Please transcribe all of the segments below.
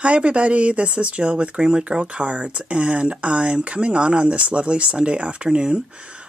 Hi everybody, this is Jill with Greenwood Girl Cards and I'm coming on on this lovely Sunday afternoon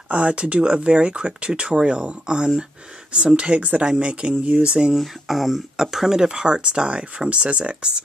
uh, to do a very quick tutorial on some tags that I'm making using um, a primitive hearts die from Sizzix.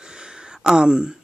Um,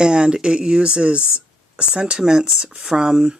and it uses sentiments from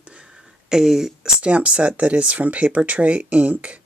a stamp set that is from Papertrey Ink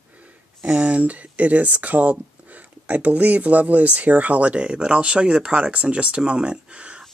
and it is called I believe Love Lives Here Holiday, but I'll show you the products in just a moment.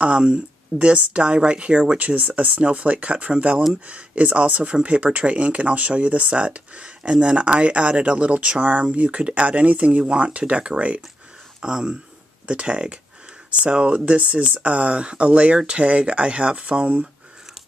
Um, this die right here, which is a snowflake cut from vellum, is also from Papertrey Ink, and I'll show you the set. And then I added a little charm. You could add anything you want to decorate um, the tag. So this is uh, a layered tag. I have foam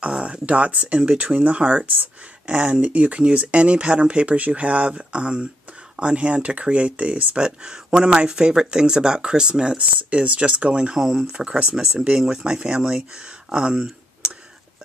uh, dots in between the hearts, and you can use any pattern papers you have. Um, on hand to create these. But one of my favorite things about Christmas is just going home for Christmas and being with my family. Um,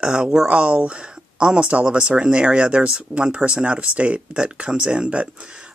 uh, we're all, almost all of us are in the area. There's one person out of state that comes in, but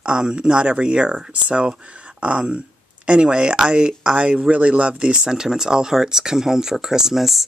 um, not every year. So um, anyway, I, I really love these sentiments. All hearts come home for Christmas.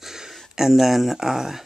And then uh,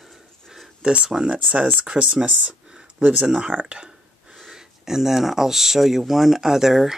this one that says Christmas lives in the heart and then I'll show you one other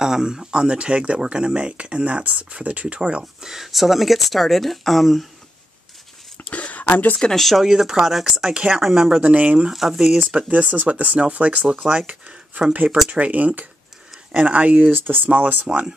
um, on the tag that we're going to make, and that's for the tutorial. So let me get started. Um, I'm just going to show you the products. I can't remember the name of these, but this is what the snowflakes look like from Papertrey Ink, and I used the smallest one.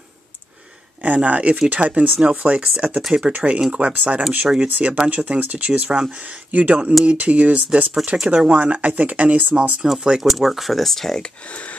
And uh, if you type in snowflakes at the Papertrey Ink website, I'm sure you'd see a bunch of things to choose from. You don't need to use this particular one. I think any small snowflake would work for this tag.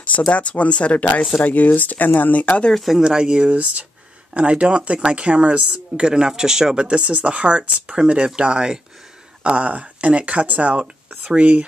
So that's one set of dies that I used. And then the other thing that I used, and I don't think my camera is good enough to show, but this is the Hearts Primitive die. Uh, and it cuts out three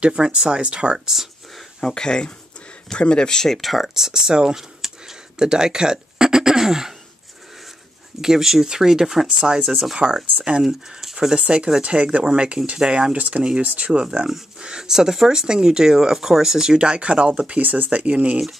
different sized hearts. Okay, primitive shaped hearts. So the die cut gives you three different sizes of hearts. And for the sake of the tag that we're making today, I'm just going to use two of them. So the first thing you do, of course, is you die cut all the pieces that you need.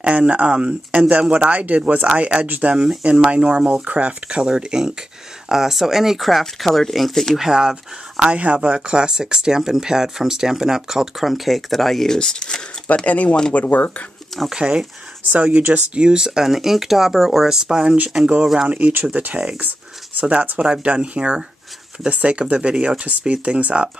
And, um, and then what I did was I edged them in my normal craft colored ink. Uh, so any craft colored ink that you have, I have a classic Stampin' Pad from Stampin' Up! called Crumb Cake that I used. But anyone would work, okay? So you just use an ink dauber or a sponge and go around each of the tags. So that's what I've done here for the sake of the video to speed things up.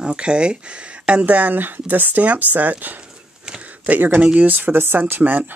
Okay, And then the stamp set that you're going to use for the sentiment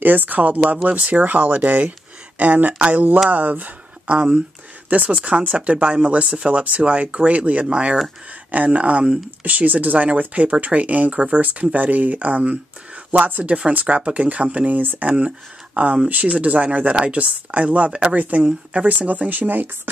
is called Love Lives Here Holiday. And I love, um, this was concepted by Melissa Phillips, who I greatly admire. And um, she's a designer with Papertrey Ink, Reverse Confetti, um, lots of different scrapbooking companies, and um, she's a designer that I just, I love everything, every single thing she makes.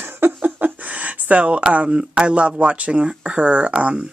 so um, I love watching her um,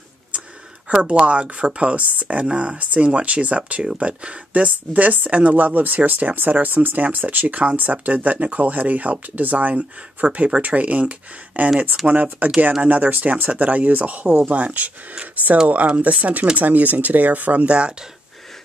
her blog for posts and uh, seeing what she's up to. But this this and the Love Lives Here stamp set are some stamps that she concepted that Nicole Heady helped design for Papertrey Ink. And it's one of, again, another stamp set that I use a whole bunch. So um, the sentiments I'm using today are from that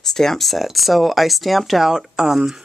stamp set. So I stamped out um,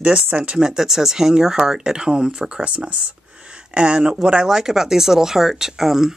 this sentiment that says, hang your heart at home for Christmas. And what I like about these little heart um,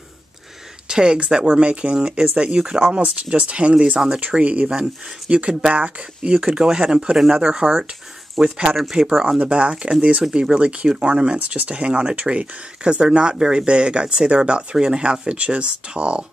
tags that we're making is that you could almost just hang these on the tree even. You could back, you could go ahead and put another heart with patterned paper on the back and these would be really cute ornaments just to hang on a tree because they're not very big. I'd say they're about three and a half inches tall.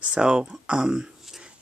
So um,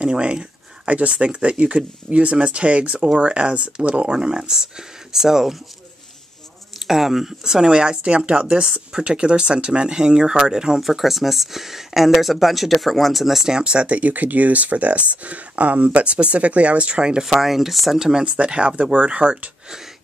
anyway, I just think that you could use them as tags or as little ornaments. So, um, so anyway, I stamped out this particular sentiment, hang your heart at home for Christmas, and there's a bunch of different ones in the stamp set that you could use for this. Um, but specifically, I was trying to find sentiments that have the word heart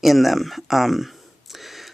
in them. Um,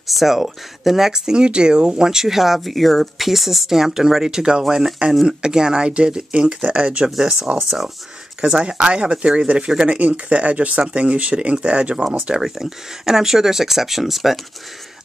so the next thing you do, once you have your pieces stamped and ready to go, and, and again, I did ink the edge of this also because I, I have a theory that if you're going to ink the edge of something, you should ink the edge of almost everything. And I'm sure there's exceptions, but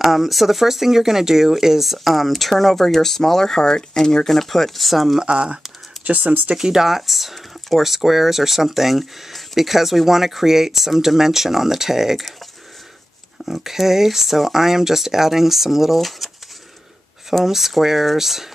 um, so the first thing you're going to do is um, turn over your smaller heart and you're going to put some, uh, just some sticky dots or squares or something because we want to create some dimension on the tag. Okay, so I am just adding some little foam squares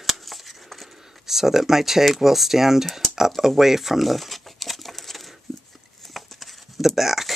so that my tag will stand up away from the the back.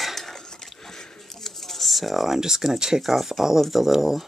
So I'm just going to take off all of the little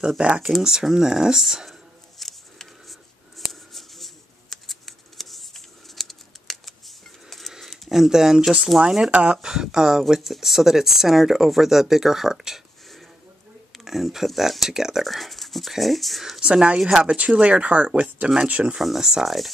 the backings from this. And then just line it up uh, with so that it's centered over the bigger heart. And put that together. Okay, so now you have a two-layered heart with dimension from the side.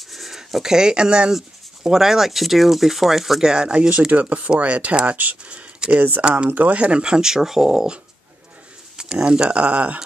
Okay, and then what I like to do before I forget, I usually do it before I attach, is um, go ahead and punch your hole. And uh,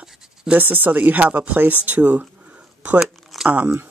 this is so that you have a place to put um,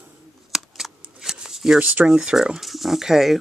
your string through, okay,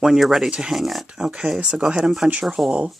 when you're ready to hang it. Okay, so go ahead and punch your hole.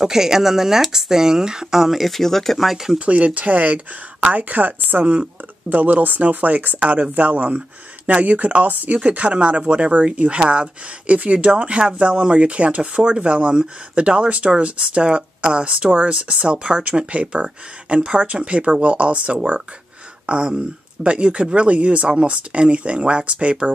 Okay, and then the next thing, um, if you look at my completed tag, I cut some the little snowflakes out of vellum. Now you could also you could cut them out of whatever you have. If you don't have vellum or you can't afford vellum, the dollar stores st uh, stores sell parchment paper, and parchment paper will also work. Um, but you could really use almost anything, wax paper,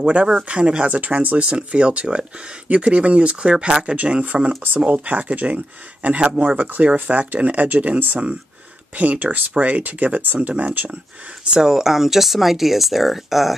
whatever kind of has a translucent feel to it. You could even use clear packaging from an, some old packaging and have more of a clear effect and edge it in some paint or spray to give it some dimension. So um, just some ideas there. Uh,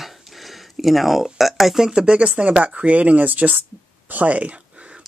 you know, I think the biggest thing about creating is just play.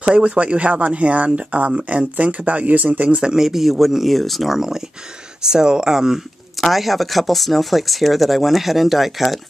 Play with what you have on hand um, and think about using things that maybe you wouldn't use normally. So um, I have a couple snowflakes here that I went ahead and die cut.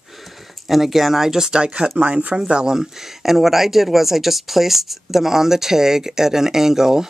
And again, I just die cut mine from vellum. And what I did was I just placed them on the tag at an angle.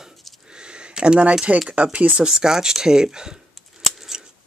And then I take a piece of scotch tape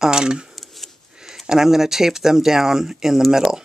um, and I'm going to tape them down in the middle.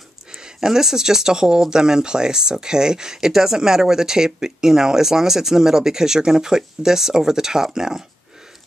And this is just to hold them in place, okay? It doesn't matter where the tape, you know, as long as it's in the middle because you're going to put this over the top now.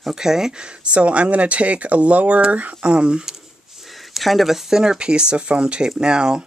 Okay, so I'm going to take a lower, um, kind of a thinner piece of foam tape now,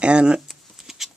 and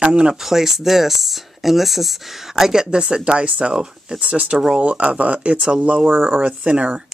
I'm going to place this, and this is, I get this at Daiso. It's just a roll of a, it's a lower or a thinner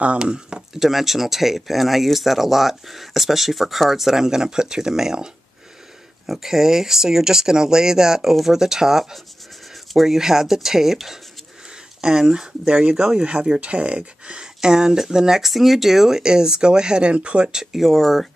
um, dimensional tape, and I use that a lot, especially for cards that I'm going to put through the mail. Okay, so you're just going to lay that over the top where you had the tape, and there you go, you have your tag. And the next thing you do is go ahead and put your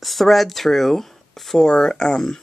thread through for um,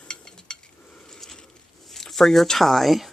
for your tie.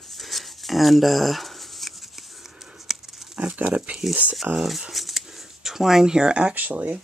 And uh, I've got a piece of twine here. Actually,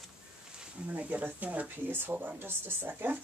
I'm going to get a thinner piece. Hold on just a second.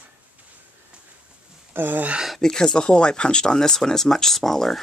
Uh, because the hole I punched on this one is much smaller.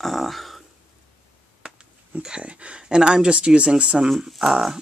Uh, Okay, and I'm just using some, uh,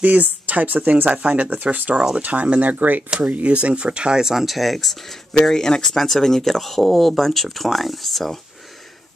these types of things I find at the thrift store all the time, and they're great for using for ties on tags. Very inexpensive, and you get a whole bunch of twine, so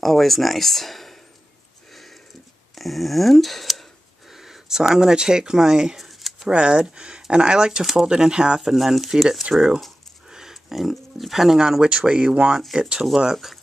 always nice. And so I'm going to take my thread, and I like to fold it in half and then feed it through. And depending on which way you want it to look,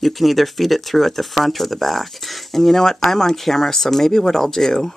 you can either feed it through at the front or the back. And you know what? I'm on camera, so maybe what I'll do,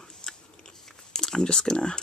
I'm just going to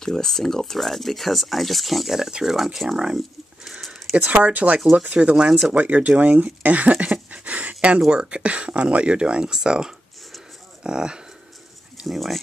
do a single thread because I just can't get it through on camera. I'm, it's hard to like look through the lens at what you're doing and, and work on what you're doing. So uh, anyway.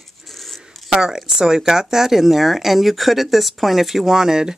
Alright, so we've got that in there. And you could at this point, if you wanted,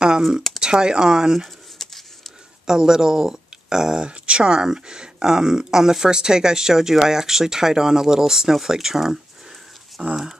um, tie on a little uh, charm. Um, on the first tag I showed you, I actually tied on a little snowflake charm uh,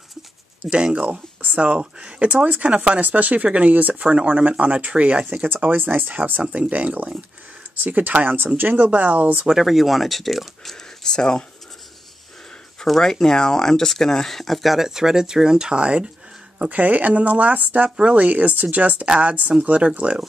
dangle. So it's always kind of fun, especially if you're going to use it for an ornament on a tree. I think it's always nice to have something dangling. So you could tie on some jingle bells, whatever you wanted to do. So for right now, I'm just going to, I've got it threaded through and tied. Okay, and then the last step really is to just add some glitter glue.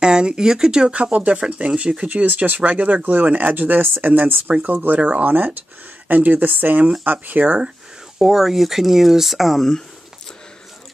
And you could do a couple different things. You could use just regular glue and edge this and then sprinkle glitter on it and do the same up here. Or you can use, um,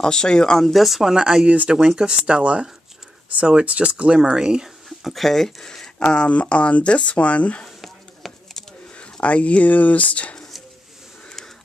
I'll show you on this one I used a wink of Stella. So it's just glimmery, okay? Um, on this one I used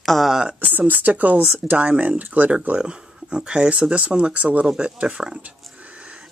uh, some Stickles Diamond glitter glue, Okay, so this one looks a little bit different.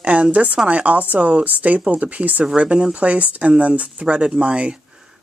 And this one I also stapled a piece of ribbon in place and then threaded my,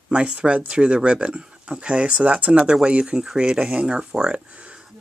my thread through the ribbon. Okay, so that's another way you can create a hanger for it.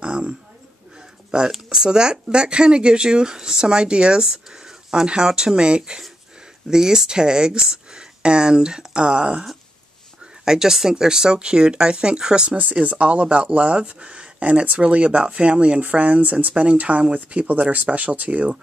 Um, but so that, that kind of gives you some ideas on how to make these tags. And uh, I just think they're so cute. I think Christmas is all about love. And it's really about family and friends and spending time with people that are special to you.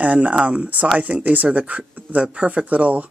And um, so I think these are the, the perfect little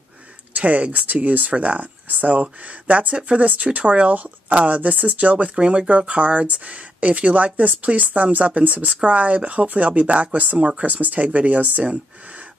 tags to use for that. So that's it for this tutorial. Uh, this is Jill with Greenwood Girl Cards. If you like this, please thumbs up and subscribe. Hopefully I'll be back with some more Christmas tag videos soon.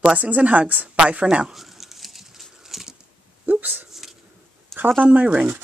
Blessings and hugs. Bye for now. Oops. Caught on my ring.